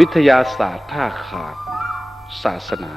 วิทยาศาสตร์ถ้าขาดศาสนา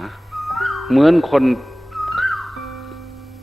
เหมือนคน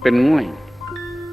เป็นง่อย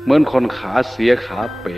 เหมือนคนขาเสียขาเป๋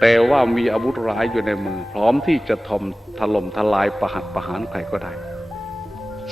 แต่ว่ามีอาวุธร้ายอยู่ในมือ พร้อมที่จะทมถล่มทลายประหัตประหารใครก็ได้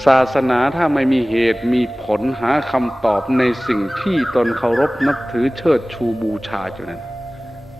ศาสนาถ้าไม่มีเหตุมีผลหาคำตอบในสิ่งที่ตนเคารพนับถือเชิดชูบูชาอยู่นั้น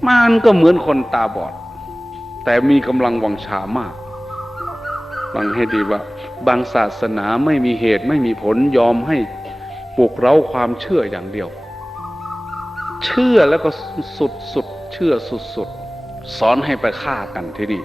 มันก็เหมือนคนตาบอด แต่มีกำลังวังชามาก ฟังให้ดีว่า บางศาสนาไม่มีเหตุไม่มีผลยอมให้ปลุกเร้าความเชื่ออย่างเดียว เชื่อแล้วก็สุดสุดเชื่อสุดสุดสอนให้ไปฆ่ากันที่นี่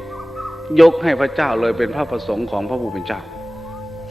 ยกให้พระเจ้าเลยเป็นพระประสงค์ของพระผู้เป็นเจ้า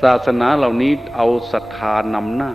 ศาสนาเหล่านี้เอาศรัทธานำหน้า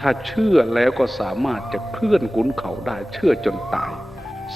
ถ้าเชื่อแล้วก็สามารถจะเคลื่อนขุนเขาได้เชื่อจนตาย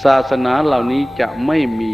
ศาสนาเหล่านี้จะไม่มี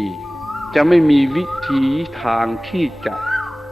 จะไม่มีวิธีทางที่จะ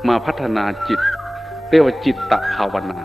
มาพัฒนาจิต เรียกว่าจิตตภาวนา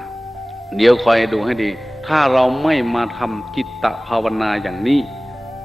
เดี๋ยวคอยดูให้ดี ถ้าเราไม่มาทำจิตตภาวนาอย่างนี้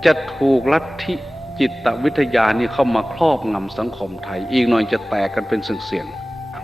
จะถูกลัทธิจิตวิทยานี่เข้ามาครอบงำสังคมไทย อีกหน่อยจะแตกกันเป็นเสียง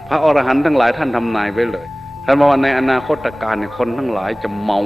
พระอรหันต์ทั้งหลายท่านทำนายไว้เลยท่านบอกว่าในอนาคตการเนี่ยคนทั้งหลายจะเมา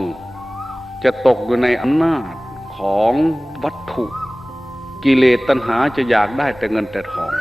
จะตกอยู่ในอำนาจของวัตถุ กิเลสตัณหาจะอยากได้แต่เงินแต่ทอง